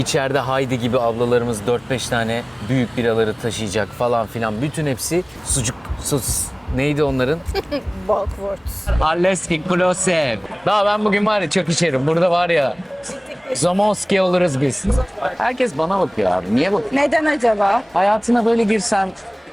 İçeride Haydi gibi ablalarımız 4-5 tane büyük biraları taşıyacak falan filan. Bütün hepsi sucuk, sosis neydi onların? Balkvort. Alleski Klosev. Daha ben bugün var ya çok içerim. Burada var ya Zamonski oluruz biz. Herkes bana bakıyor abi. Niye bakıyor? Neden acaba? Hayatına böyle girsem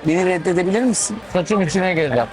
beni reddedebilir misin? Saçım içine girdi.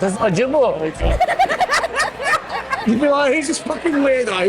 Kız acı bu. You are his fucking way,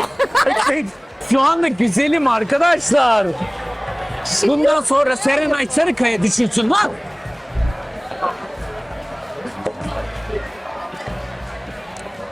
Şu anda güzelim arkadaşlar. Bundan sonra Serenay Sarıkaya düşünsün lan.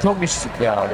Çok içtik ya abi.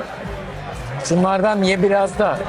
Şunlardan ye biraz da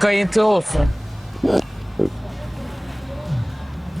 kayıntı olsun.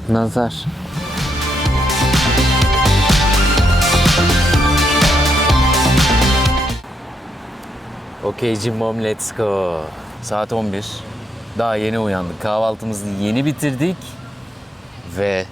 Nazar. Okey mom let's go. Saat 11. Daha yeni uyandık. Kahvaltımızı yeni bitirdik. Ve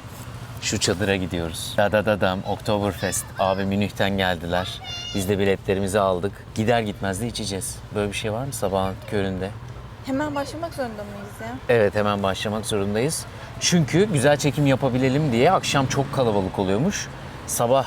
şu çadıra gidiyoruz. Da da da dam Oktoberfest. Abi Münih'ten geldiler. Biz de biletlerimizi aldık. Gider gitmez de içeceğiz. Böyle bir şey var mı sabahın köründe? Hemen başlamak zorunda mıyız ya? Evet hemen başlamak zorundayız. Çünkü güzel çekim yapabilelim diye akşam çok kalabalık oluyormuş. Sabah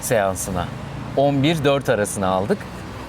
seansına 11-4 arasına aldık.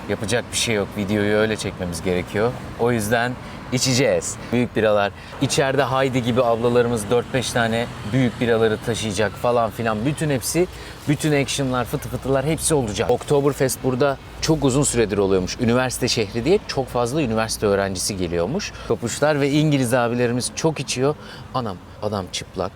Yapacak bir şey yok. Videoyu öyle çekmemiz gerekiyor. O yüzden içeceğiz. Büyük biralar. İçeride Haydi gibi ablalarımız 4-5 tane büyük biraları taşıyacak falan filan. Bütün hepsi, bütün actionlar, fıtı fıtılar hepsi olacak. Oktoberfest burada çok uzun süredir oluyormuş. Üniversite şehri diye çok fazla üniversite öğrencisi geliyormuş. Kapuşlar ve İngiliz abilerimiz çok içiyor. Anam adam çıplak,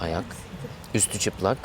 ayak, üstü çıplak.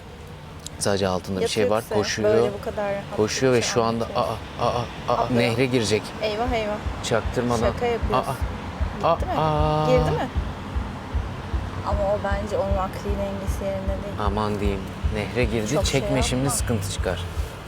Sadece altında bir şey var. Koşuyor. Böyle bu kadar Koşuyor ve şey şu anda anlatıyor. aa aa aa Abla. nehre girecek. Eyvah eyvah. Çaktırmadan. Şaka yapıyorsun. Aa, Gitti mi? aa. Girdi mi? Ama o bence onun akli dengesi yerinde değil. Aman diyeyim. Nehre girdi. Çok şey Çekme şimdi yapma. sıkıntı çıkar.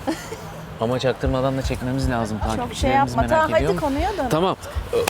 Ama çaktırmadan da çekmemiz lazım. Çok şey Takipçilerimiz yapma. merak Tamam ediyor hadi mu? konuya dön. Tamam.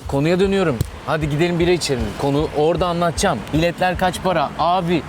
Konuya dönüyorum. Hadi gidelim bira içelim. Konu orada anlatacağım. Biletler kaç para? Abi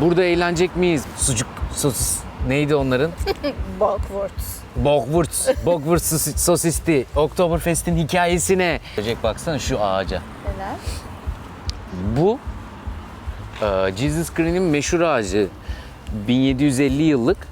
burada eğlenecek miyiz? Sucuk, sosis neydi onların? Bockwurst, Bockwurst sosis- sosisti. Oktoberfest'in hikayesine. Gelecek baksana şu ağaca. Neler? Bu e, Jesus Green'in meşhur ağacı. 1750 yıllık.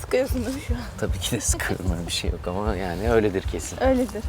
Sıkıyorsun değil mi şu an? Tabii ki de sıkıyorum öyle bir şey yok ama yani öyledir kesin. Öyledir.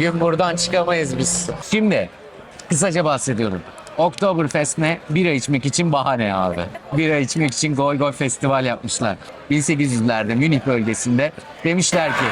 Bugün buradan çıkamayız biz. Şimdi kısaca bahsediyorum. Oktoberfest ne? Bira içmek için bahane abi. Bira içmek için Goy Goy Festival yapmışlar. 1800'lerde Münih bölgesinde demişler ki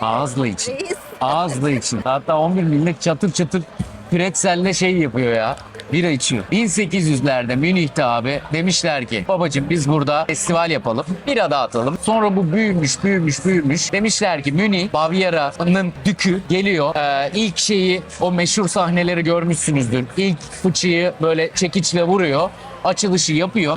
ağızla için. Ağızla için. Hatta 11 millet çatır çatır pretzel'le şey yapıyor ya. Bira içiyor. 1800'lerde Münih'te abi demişler ki babacım biz burada festival yapalım. Bira dağıtalım. Sonra bu büyümüş büyümüş büyümüş. Demişler ki Münih Bavyera'nın dükü geliyor. Ee, ilk şeyi o meşhur sahneleri görmüşsünüzdür. İlk fıçıyı böyle çekiçle vuruyor açılışı yapıyor.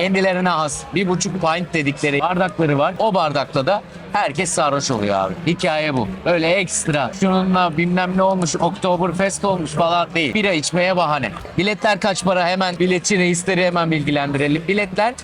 Kendilerine has bir buçuk pint dedikleri bardakları var. O bardakla da herkes sarhoş oluyor abi. Hikaye bu. Öyle ekstra. Şununla bilmem ne olmuş, Oktoberfest olmuş falan değil. Bira içmeye bahane. Biletler kaç para? Hemen biletçi reisleri hemen bilgilendirelim. Biletler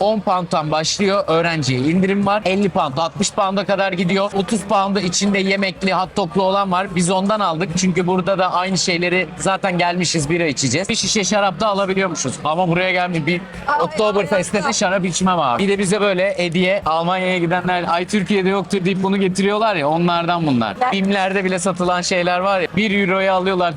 10 pound'dan başlıyor. Öğrenciye indirim var. 50 pound, 60 pound'a kadar gidiyor. 30 pound'da içinde yemekli, hot doglu olan var. Biz ondan aldık. Çünkü burada da aynı şeyleri zaten gelmişiz bira içeceğiz. Bir şişe şarap da alabiliyormuşuz. Ama buraya gelmiş bir Oktoberfest'te de şarap içmem abi. Bir de bize böyle hediye Almanya'ya gidenler ay Türkiye'de yoktur deyip bunu getiriyorlar ya onlardan bunlar. Bimlerde bile satılan şeyler var ya 1 euroya alıyorlar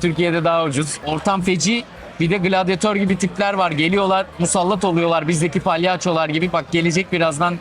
Türkiye'de daha ucuz. Ortam feci bir de gladyatör gibi tipler var. Geliyorlar, musallat oluyorlar. Bizdeki palyaçolar gibi. Bak gelecek birazdan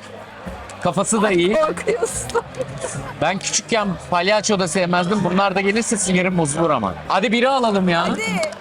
kafası da iyi. Korkuyorsun. Ben küçükken palyaço da sevmezdim. Bunlar da gelirse sinirim bozulur ama. Hadi biri alalım ya.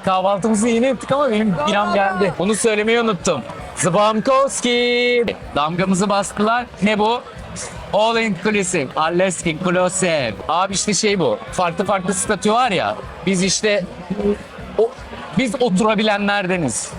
Kahvaltımızı yeni ettik ama benim biram geldi. Onu söylemeyi unuttum. Zbamkowski. Damgamızı bastılar. Ne bu? All inclusive. Alles inclusive. Abi işte şey bu. Farklı farklı statü var ya. Biz işte o Biz oturabilenlerdeniz.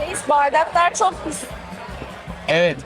Reis bardaklar çok pis. Evet.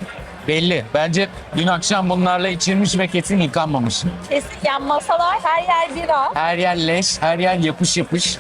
Belli. Bence dün akşam bunlarla içilmiş ve kesin yıkanmamış. Kesin yani masalar her yer bira. Her yer leş, her yer yapış yapış.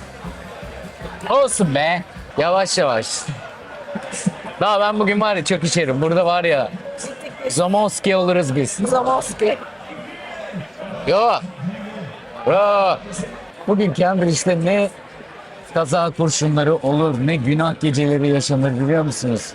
Olsun be. Yavaş yavaş. Daha ben bugün var ya çok içerim. Burada var ya Zamoski oluruz biz. Zamoski. Yo. Yo. Bugün Cambridge'de ne kaza kurşunları olur, ne günah geceleri yaşanır biliyor musunuz?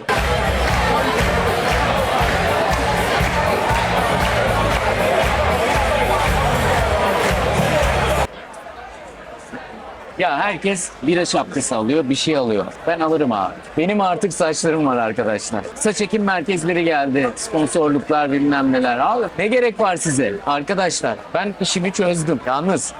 Ya herkes bira şapkası alıyor, bir şey alıyor. Ben alırım abi. Benim artık saçlarım var arkadaşlar. Saç ekim merkezleri geldi. Sponsorluklar bilmem neler. Abi ne gerek var size? Arkadaşlar ben işimi çözdüm. Yalnız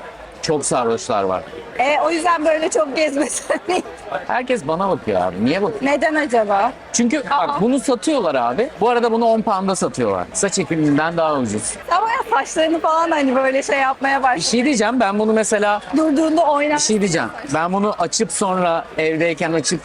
çok sarhoşlar var. E, o yüzden böyle çok gezmesen iyi. Herkes bana bakıyor abi. Niye bakıyor? Neden acaba? Çünkü Aa. bak bunu satıyorlar abi. Bu arada bunu 10 pound'a satıyorlar. Saç ekiminden daha ucuz. Ama ya saçlarını falan hani böyle şey yapmaya Bir şey diyeceğim ben bunu mesela Durduğunda oynar. Bir şey diyeceğim. Ben bunu açıp sonra evdeyken açıp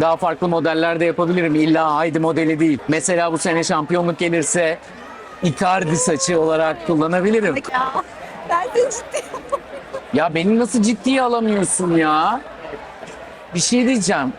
daha farklı modellerde yapabilirim. İlla Haydi modeli değil. Mesela bu sene şampiyonluk gelirse Icardi saçı olarak kullanabilirim. Ya. Ben de ciddiyim. Ya beni nasıl ciddiye alamıyorsun ya? Bir şey diyeceğim.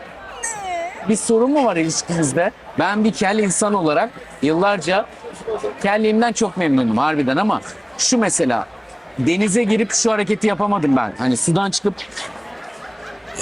Bir sorun mu var ilişkinizde? Ben bir kel insan olarak yıllarca kelliğimden çok memnunum harbiden ama şu mesela denize girip şu hareketi yapamadım ben. Hani sudan çıkıp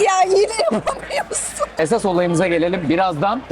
Ya yine yapamıyorsun. Esas olayımıza gelelim. Birazdan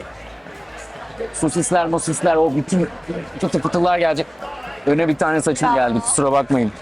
sosisler, mosisler, o bütün fıtı fıtılar gelecek. Öne bir tane saçım geldi, kusura bakmayın.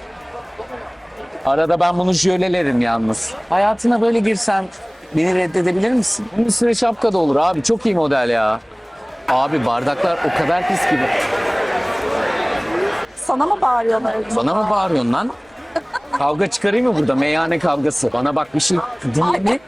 Arada ben bunu jölelerim yalnız. Hayatına böyle girsem beni reddedebilir misin? Bunun üstüne şapka da olur abi. Çok iyi model ya. Abi bardaklar o kadar pis gibi. Sana mı bağırıyorlar? Bana mı bağırıyorsun lan? Kavga çıkarayım mı burada? Meyhane kavgası. Bana bak bir şey diye mi?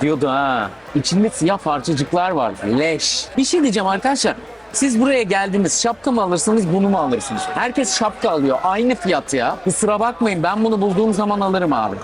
Diyordu ha. İçinde siyah parçacıklar var. Leş. Bir şey diyeceğim arkadaşlar. Siz buraya geldiniz şapka mı alırsınız bunu mu alırsınız? Herkes şapka alıyor. Aynı fiyat ya. Kusura bakmayın ben bunu bulduğum zaman alırım abi.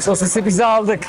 Sosisi bize aldık.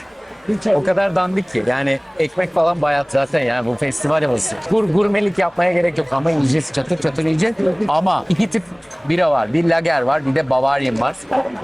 O kadar dandik ki. Yani ekmek falan bayat zaten yani bu festival havası. Gur, gurmelik yapmaya gerek yok ama yiyeceğiz çatır çatır yiyeceğiz. Ama iki tip bira var. Bir lager var bir de Bavarian var.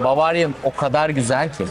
Bavarian o kadar güzel ki.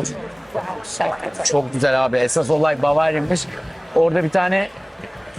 Çok güzel abi. Esas olay Bavarian'mış. Orada bir tane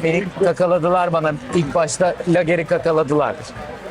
beni kakaladılar bana. İlk başta lageri kakaladılar.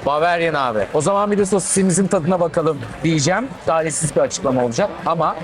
Bavarian abi. O zaman bir de sosisimizin tadına bakalım diyeceğim. Talihsiz bir açıklama olacak ama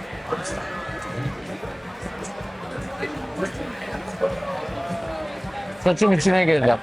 saçım içine girdi.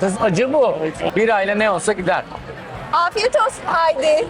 Kız acı bu. Bir aile ne olsa gider. Afiyet olsun haydi.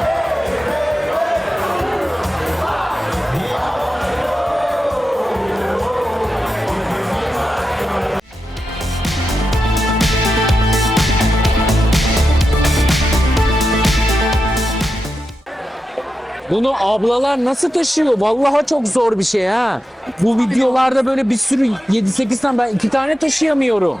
Bunu ablalar nasıl taşıyor? Vallahi çok zor bir şey ha. Bu videolarda böyle bir sürü 7-8 tane ben 2 tane taşıyamıyorum.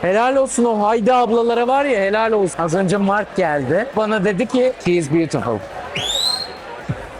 Helal olsun o Haydi ablalara var ya helal olsun. Az önce Mark geldi. Bana dedi ki she is beautiful.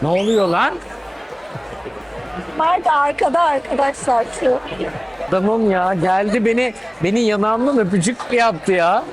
ne oluyor lan? Mark arkada arkadaşlar şu. Adamım ya geldi beni beni yanağımdan öpücük yaptı ya.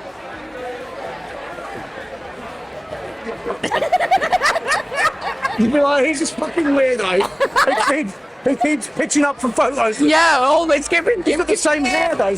You know, he's just fucking weirdo. he, keeps, he keeps pitching up for photos. Yeah, always keeping You've got the same hair, though.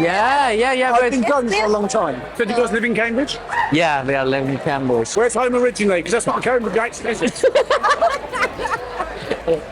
Yeah, yeah, yeah. I've been But, for a long time. Did you guys live in Cambridge? yeah, we are living in Cambridge. Where's home originally? Because that's not Cambridge accent, is it?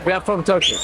We are from Turkey.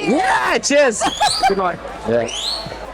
Yeah, cheers. Good night.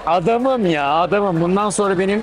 Adamım ya adamım. Bundan sonra benim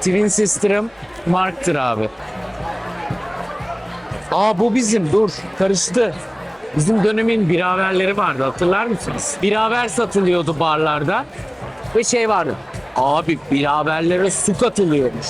twin sister'ım Mark'tır abi. Aa bu bizim dur karıştı. Bizim dönemin biraverleri vardı hatırlar mısınız? Biraver satılıyordu barlarda ve şey vardı. Abi biraverlere su katılıyormuş.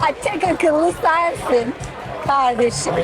Ay, akıllı sensin. Kardeşim.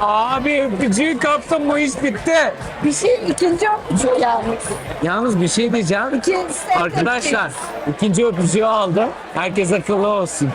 Abi öpücüğü kaptım bu iş bitti. Bir şey ikinci öpücük yalnız. Yalnız bir şey diyeceğim. İkincisi Arkadaşlar ikinci öpücüğü aldı. Herkes akıllı olsun.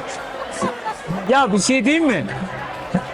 Ya bir şey diyeyim mi?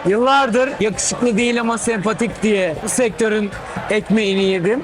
Yıllardır yakışıklı değil ama sempatik diye bu sektörün ekmeğini yedim.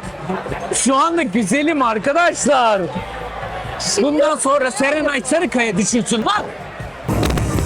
Şu anda güzelim arkadaşlar. Bundan sonra Serenay Sarıkaya düşünsün lan.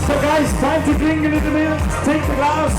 So guys, time to drink a little bit. Take the glass.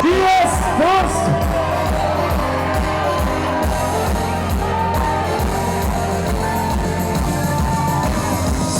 Cheers! Prost!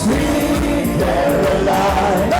Sweet Caroline.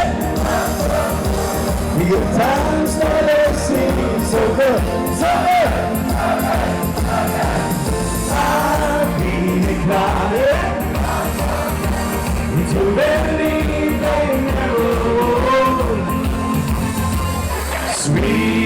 Your time's never seemed so good, so good. I've been crying to believe they never would. Sweet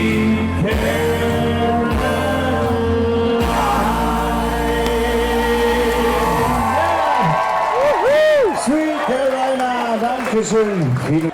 Dankeschön.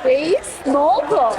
Reis ne oldu?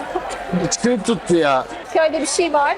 İçim tuttu ya. Şöyle bir şey var.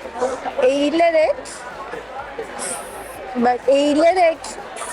Eğilerek bak eğilerek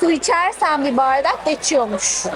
su içersen bir bardak geçiyormuş.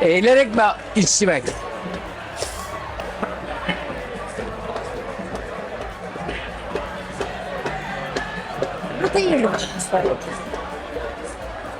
Eğilerek mi içmek?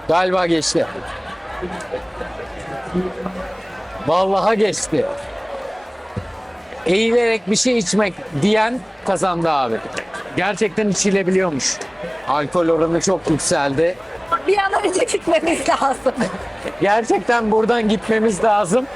Galiba geçti. Vallahi geçti. Eğilerek bir şey içmek diyen kazandı abi. Gerçekten içilebiliyormuş. Alkol oranı çok yükseldi. Bir an önce gitmemiz lazım. Gerçekten buradan gitmemiz lazım.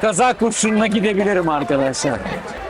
Kaza kurşununa gidebilirim arkadaşlar.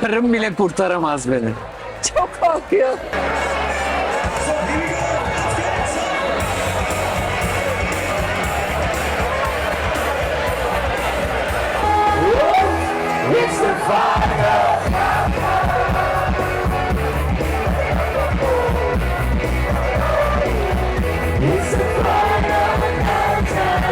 Karım bile kurtaramaz beni. Çok korkuyorum.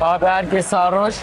Abi herkes sarhoş.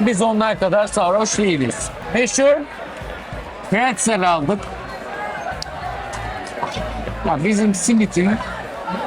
Biz onlar kadar sarhoş değiliz. Meşhur pretzel aldık. Ya bizim simitin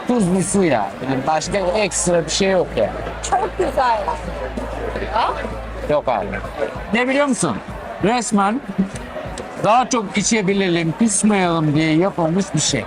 tuzlusu ya. Yani başka ekstra bir şey yok yani. Çok güzel. Yok abi. Ne biliyor musun? Resmen daha çok içebilelim, pismeyelim diye yapılmış bir şey.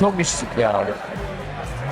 Çok içtik ya abi.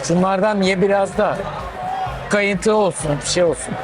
Şunlardan ye biraz da kayıntı olsun, bir şey olsun.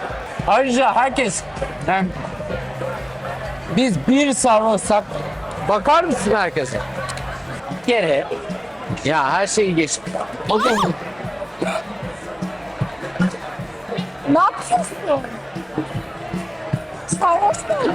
Ayrıca herkes yani biz bir sarhoşsak bakar mısın herkese? Kere ya her şeyi geç. O zaman Ne yapıyorsun? Sarhoş mu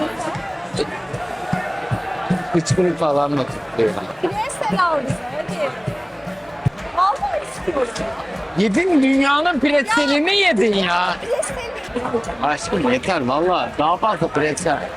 hıçkırık falan da tutuyor. Piresel al Yedin dünyanın pretzelini yedin ya. Aşkım yeter valla. Daha fazla pretzel.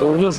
Dur dur.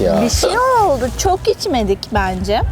İçtik ya? bir şey oldu. Çok içmedik bence.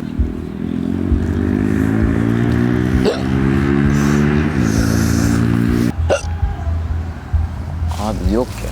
Abi yok ya.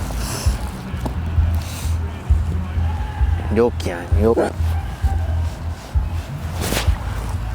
Yok yani yok.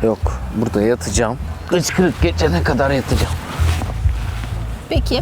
Yok. Burada yatacağım. Kırık geçene kadar yatacağım. Peki.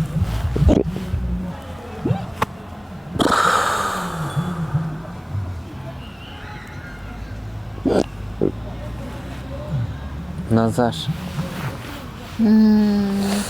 Nazar.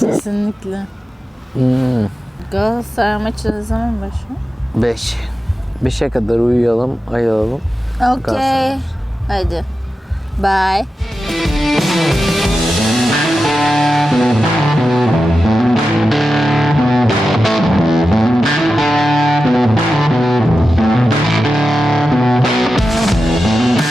Kesinlikle. Galatasaray maçı ne zaman başlıyor? 5. 5'e kadar uyuyalım, ayılalım. Okey. Hadi. Bye.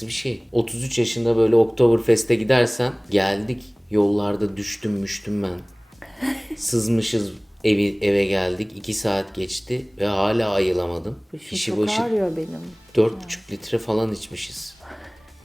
Nasıl bir şey? 33 yaşında böyle Oktoberfest'e gidersen geldik. Yollarda düştüm müştüm ben. Sızmışız evi, eve geldik. 2 saat geçti ve hala ayılamadım. Kişi başı ağrıyor benim. 4,5 litre falan içmişiz.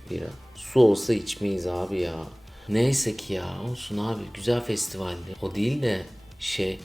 Bira. Su olsa içmeyiz abi ya. Neyse ki ya olsun abi güzel festivaldi. O değil de şey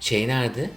şey nerede?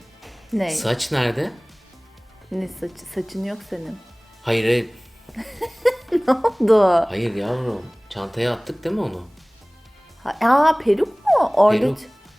Ne? Saç nerede? ne saç, saçın yok senin. Hayır hayır. Ne oldu? Hayır yavrum. Çantaya attık değil mi onu? Ha, aa peruk mu? Orada Peruk.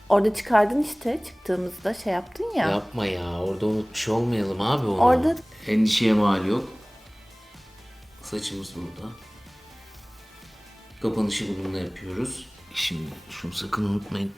orada çıkardın işte çıktığımızda şey yaptın ya. Yapma ya. Orada unutmuş olmayalım abi onu. Orada- Endişeye mal yok. Saçımız burada. Kapanışı bununla yapıyoruz. Şimdi şunu sakın unutmayın.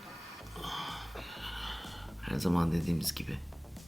Her zaman dediğimiz gibi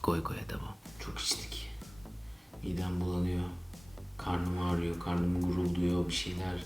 goy goya devam. Çok içtik. Midem bulanıyor. Karnım ağrıyor, karnım gurulduyor bir şeyler.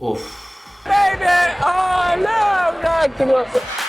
Of. Baby, oh, love, the